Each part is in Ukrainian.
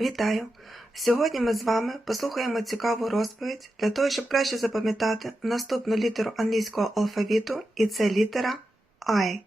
Вітаю! Сьогодні ми з вами послухаємо цікаву розповідь для того, щоб краще запам'ятати наступну літеру англійського алфавіту, і це літера I.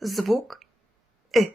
Звук И.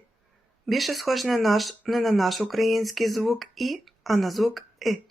Більше схож не, наш, не на наш український звук І, а на звук И.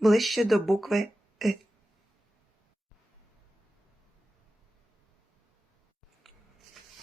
Ближче до букви И.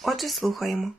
Отже, слухаємо.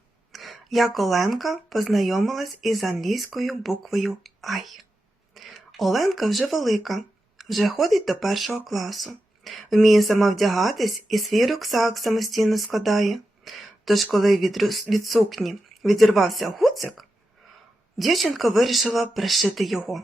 Як Оленка познайомилась із англійською буквою I. Оленка вже велика, вже ходить до першого класу, вміє сама вдягатись і свій рюкзак самостійно складає. Тож, коли від, від сукні відірвався гуцик, дівчинка вирішила пришити його,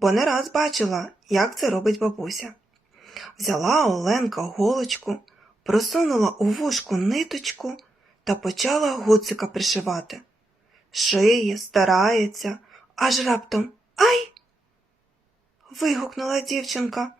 бо не раз бачила, як це робить бабуся. Взяла Оленка голочку, просунула у вушку ниточку та почала гуцика пришивати. Шиє, старається, аж раптом Ай! вигукнула дівчинка.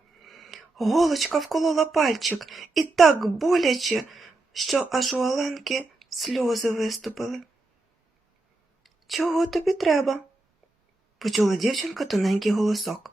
Голочка вколола пальчик і так боляче, що аж у Оленки сльози виступили. Чого тобі треба? почула дівчинка тоненький голосок.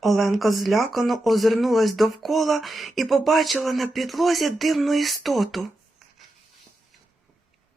Оленка злякано озирнулась довкола і побачила на підлозі дивну істоту.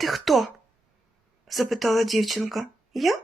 Ти хто? запитала дівчинка. Я?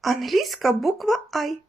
Англійська буква Ай.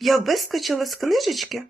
Я вискочила з книжечки,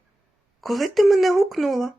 коли ти мене гукнула.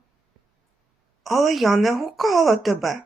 Але я не гукала тебе,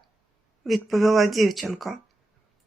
відповіла дівчинка.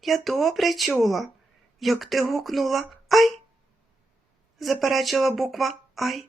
Я добре чула, як ти гукнула Ай, заперечила буква Ай.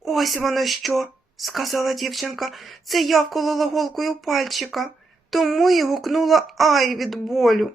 Ось воно що, сказала дівчинка, це я вколола голкою пальчика, тому і гукнула Ай від болю.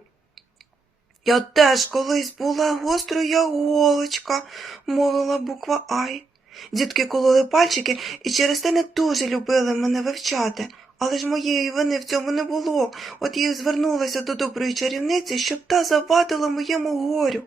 Я теж колись була гострою голочка, мовила буква Ай. Дітки кололи пальчики і через те не дуже любили мене вивчати, але ж моєї вини в цьому не було. От я звернулася до доброї чарівниці, щоб та завадила моєму горю.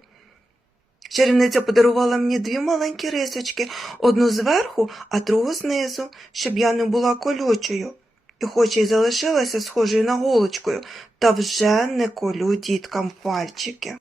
Чарівниця подарувала мені дві маленькі рисочки, одну зверху, а другу знизу, щоб я не була колючою. І хоч і залишилася схожою на голочкою, та вже не колю діткам пальчики.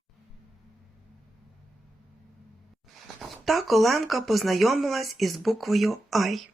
Так Оленка познайомилась із буквою Ай.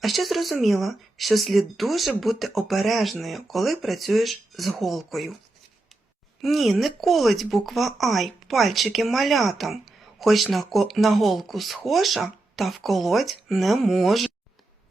А ще зрозуміла, що слід дуже бути обережною, коли працюєш з голкою. Ні, не колить буква Ай, пальчики малятам, хоч на, на голку схожа, та вколоть не може.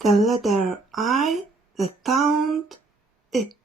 The letter I, the town. it